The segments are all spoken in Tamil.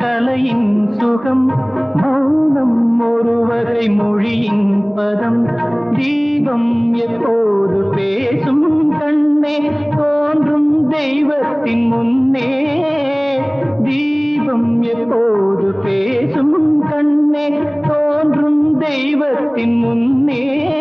கலையின் சுகம் மௌனம் ஒருவரை மொழியின் பதம். தீபம் எப்போது பேசும் கண்ணே தோன்றும் தெய்வத்தின் முன்னே. தீபம் எப்போது பேசும் கண்ணே தோன்றும் தெய்வத்தின் முன்னே.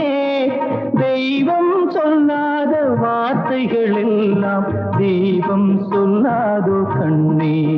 தெய்வம் சொல்லாத வார்த்தைகள் எல்லாம் தெய்வம் சொல்லாதோ கண்ணே.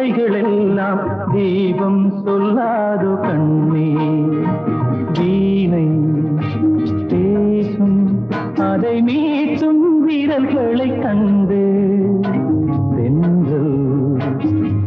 வார்த்தைகள் எல்லாம் தெய்வம் சொல்லாதோ கண்ணே. வீணை பேசும் அதை மீட்டும் வீரர்களை கண்டு தென்றல்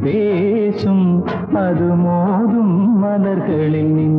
பேசும் அது மோதும் மலர்களின்